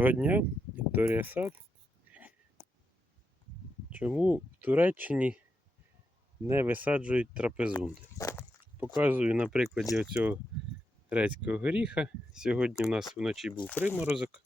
Доброго дня, Вікторія Сад. Чому в Туреччині не висаджують трапезунд? Показую на прикладі оцього грецького горіха. Сьогодні в нас вночі був приморозок.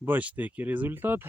Бачите, який результат.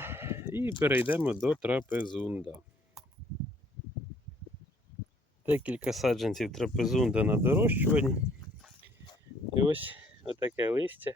І перейдемо до трапезунда. Декілька саджанців трапезунда на дорощуванні. І ось отаке листя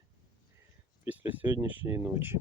після сьогоднішньої ночі.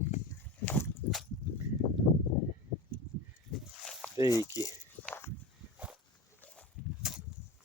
Деякі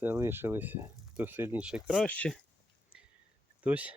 залишилися хто сильніше краще, хтось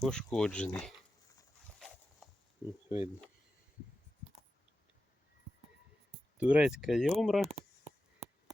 пошкоджений. Видно. Турецька йомра,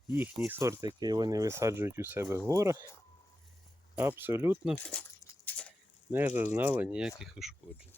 їхній сорт, який вони висаджують у себе в горах, абсолютно не зазнала ніяких ушкоджень.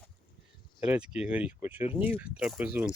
Грецький горіх почернів, трапезун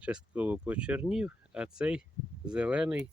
частково почернів, а цей зелений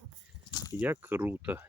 як рута.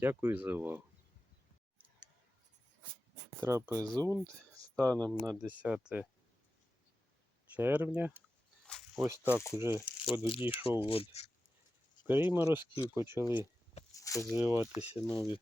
Дякую за увагу. Трапезунд станом на 10 червня. Ось так уже от відійшов від приморозків, почали розвиватися нові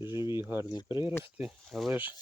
живі гарні прирости, але ж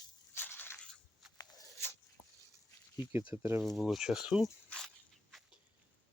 скільки це треба було часу,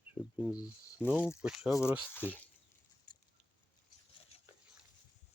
щоб він знову почав рости.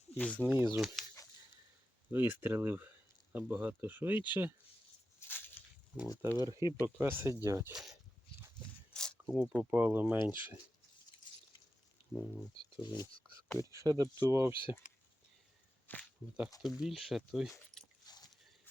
І знизу вистрелив набагато швидше, От, а верхи поки сидять. Кому попало менше, ну, от, то він скоріше адаптувався. Так, хто більше, той.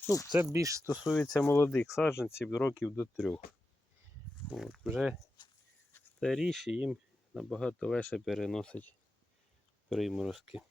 Ну, це більш стосується молодих саджанців років до трьох. От, Вже старіші їм набагато легше переносить приморозки.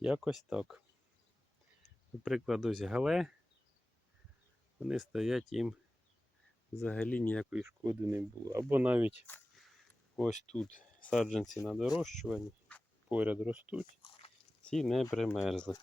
Якось так. Наприклад, ось гале, вони стоять їм взагалі ніякої шкоди не було. Або навіть ось тут саджанці на дорощуванні поряд ростуть ці не примерзли.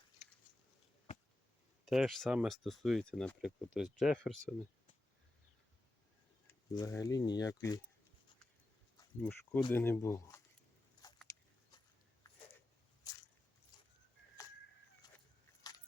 Те ж саме стосується, наприклад, ось Джеферсони. Взагалі ніякої шкоди не було.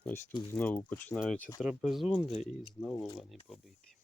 Ось тут знову починаються трапезунди і знову вони побиті.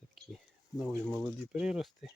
Такі нові молоді прирости.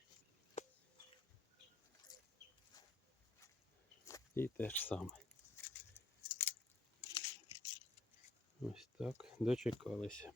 І те ж саме. Ось так, дочекалися.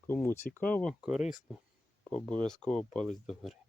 Кому цікаво, корисно, обов'язково палець догори.